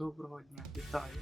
Доброго дня, вітаю.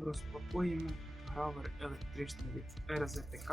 Розпакуємо гравер електричний від РЗТК.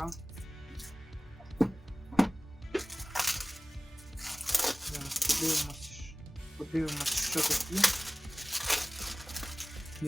Подивимось, подивимось, що тут є,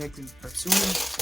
як він працює.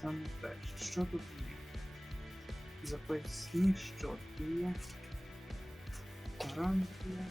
Саме перше, що тут є? Запасні щотки є. Гарантія,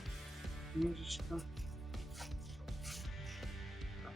книжечка. Так.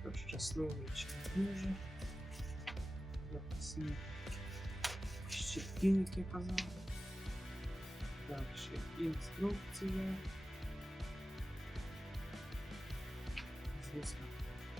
Хто щасливий чи не дуже. Запасні щитки, як я казав. Далі інструкція. Звісно,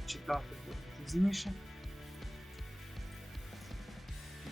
читати буде пізніше.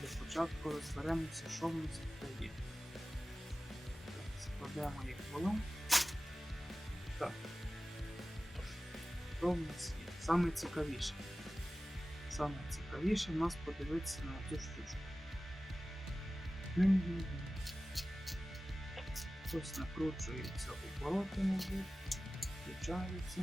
Для початку розберемося, що в нас тут є. Складемо їх волом. Так. Що в нас є? Саме цікавіше. Саме цікавіше в нас подивитися на цю штучку. Мгм. Ось накручується обороти назад, включається.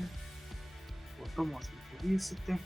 Ото можна повісити.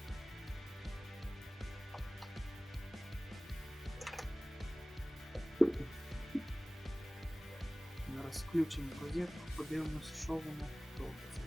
включимо розетку, подивимося, що воно робиться.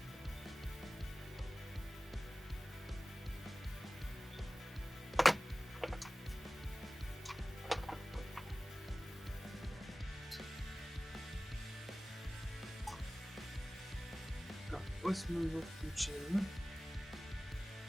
Так, ось ми його включили.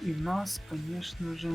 І в нас, звісно же,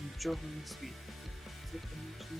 нічого не світить. Це, звісно,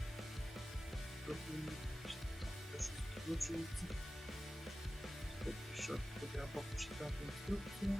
проблематично. Скручується. Поки що треба почитати інструкцію.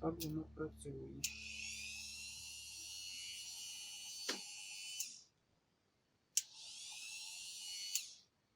Так воно працює.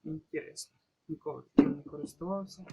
Інтересно. Ніколи таким не користувався.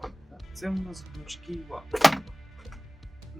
Так, це у нас гнучкий вакуум.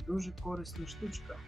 Дуже корисна штучка.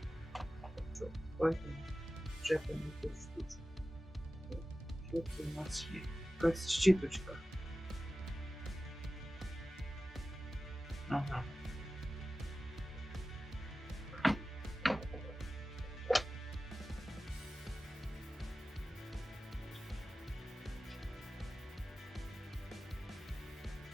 Чекаємо цю. Що це у нас є? Якась щіточка. Ага.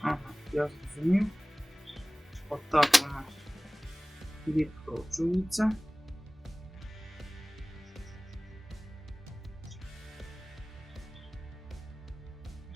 Ага, я зрозумів. Отак вона відкручується.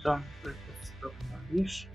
Там прикладаєш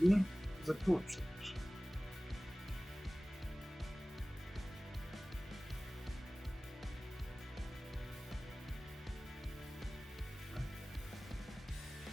і закручуєш.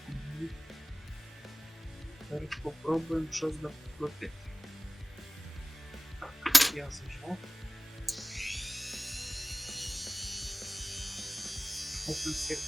Мгм. Зараз попробуємо щось докрутити. Так, я зажав. Ось нас як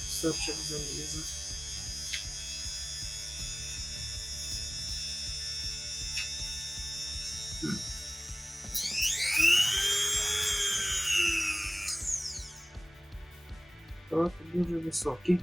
Трохи дуже високий.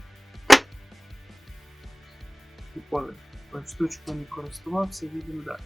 Ніколи такою штучкою не користувався, їдемо далі.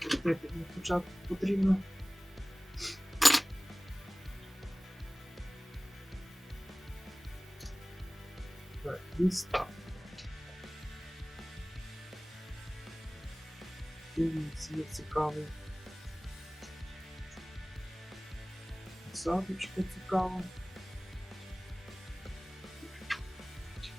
Крутити для початку потрібно. Так, дістав. Фільм цікавий. Садочка цікава.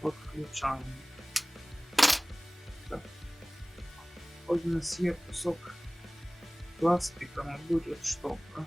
Подключаємо. Так. Ось у нас є кусок пластика, мабуть, от штопка.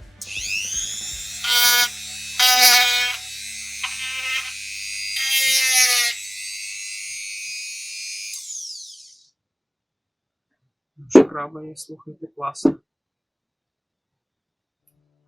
Шкраба є, слухайте, класно.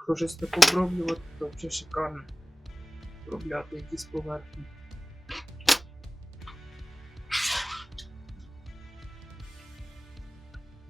Якщо щось таке оброблювати, то вже шикарно обробляти якісь поверхні.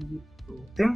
Відкрути.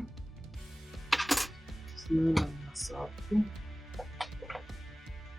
Знімемо насадку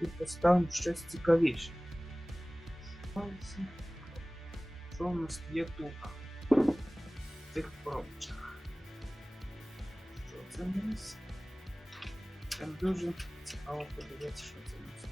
і поставимо щось цікавіше. Що в нас є тут в цих пробочках? Що це у? Там дуже цікаво подивитися, що це у нас.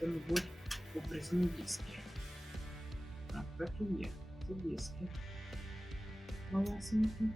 Це, мабуть, обрізні диски. Так, так і є. Це диски. Малесенькі.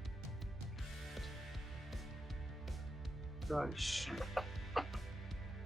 Дальше.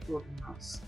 Тут у нас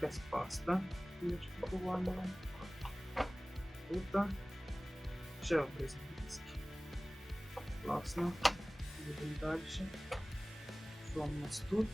якась паста для штукування. Тут ще обрізні диски. Класно. Будемо далі. Що у нас тут?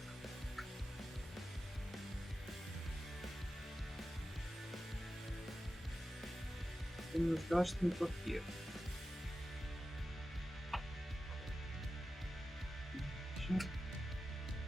Це наждачний папір.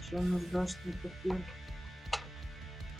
Ще, наждачний папір.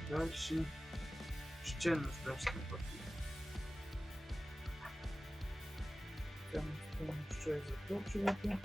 Далі ще наждачний папір. Там що щось заточувати.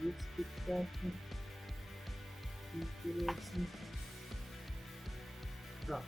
Дітські птахи. Інтересно. Так,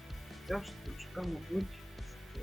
ця штучка, мабуть, що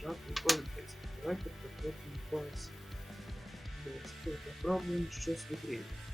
жати колитись. Давайте прикрутимо когось. Дивіться, попробуємо щось відрізати.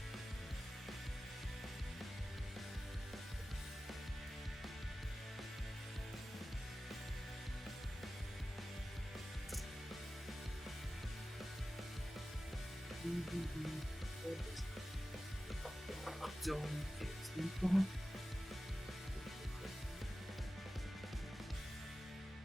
Інтересненького.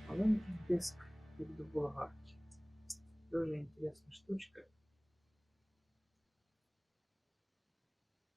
Маленький диск як до болгарки. Дуже інтересна штучка.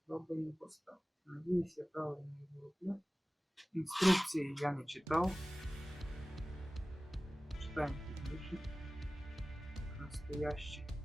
Пробуємо поставити. Надіюсь, я правильно його роблю. Інструкції я не читав. Читаємо пізніше. Настоящий.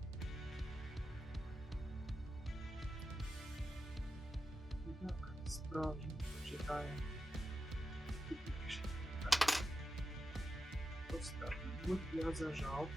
Почитаємо. Так. От я зажав.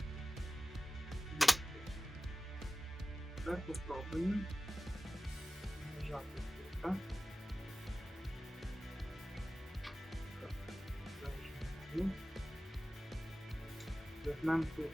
Тепер попробуємо нажати тут. Візьмемо тут,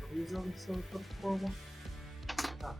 порізалися випадково. Так.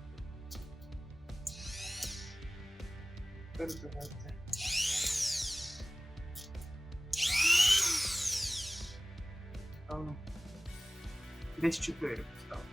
Давайте. Ставлю. Десь 4 поставлю.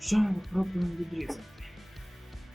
Що ми попробуємо відрізати?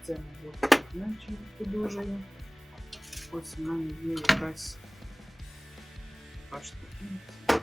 Це мабуть менше подовжує. Ось у мене є якась штука.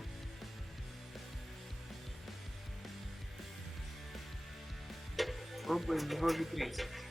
Пробуємо його відрізати.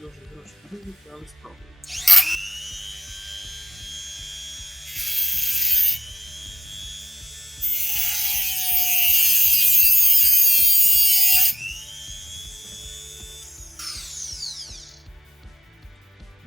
Дуже зручно різати, але спробуємо.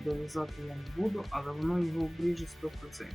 Дов'язати я не буду, але воно його обріже 100%.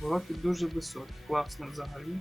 Вороти дуже високі, класно взагалі.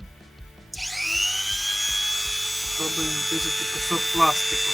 Пробуємо вирізати кусок пластику.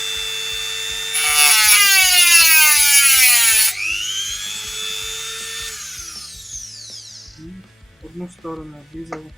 І Одну сторону обрізали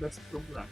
без проблем.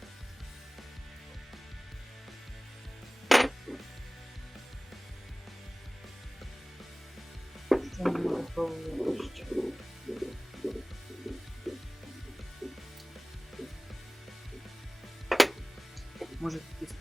Що ми готовили ще?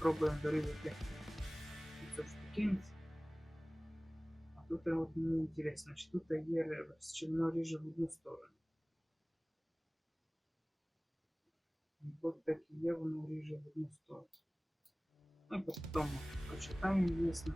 спробуємо дорізати цю штукінь. А тут от мені інтересно, чи тут є реверс, чи воно ріже в одну сторону. От так і є, воно ріже в одну сторону. Ну, потім почитаємо, звісно.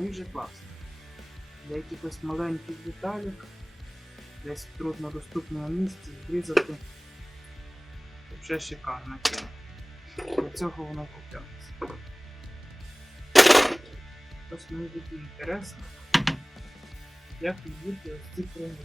Дуже класно. Для якихось маленьких деталек, десь в труднодоступному місці зрізати. Вже шикарна тема. Для цього воно купляється. Ось мені буде інтересно, як відбути ось ці приміри.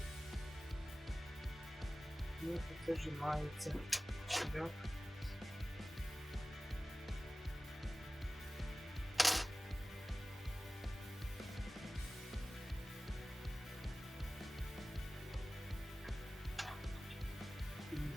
Як це вжимається. Як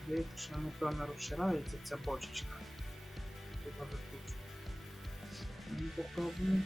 І здається, що напевно розширається ця бочечка. Туди закручу. Ми попробуємо.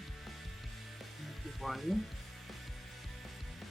Надіваю.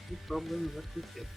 І пробуємо закрутити.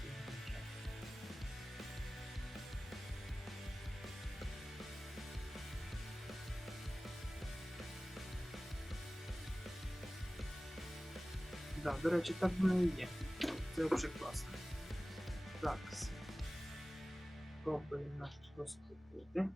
Сильніше. Да, до речі, так воно і є. Це взагалі класно. Так. Пробуємо розкрутити. Так.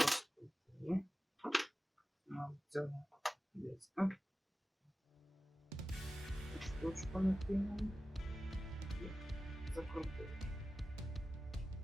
Розкрутили. На цьому десь, так? Штучку накинули. І закрутили.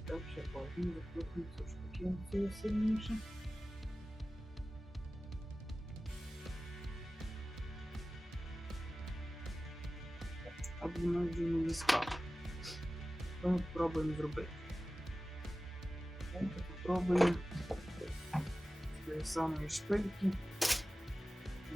Так, ще потім закрутимо штукенцію сильніше. Не візка. Що ми спробуємо зробити? Попробуємо з самої шпильки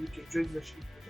і чуть-чуть зашліфувати.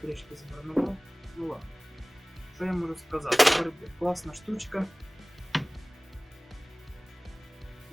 Трішки згорнував. Ну ладно. Що я можу сказати? Тепер класна штучка.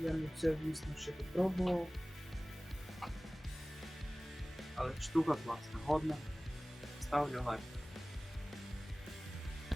Я не все, звісно, ще попробував. Але штука класна, годна. Ставлю лайк.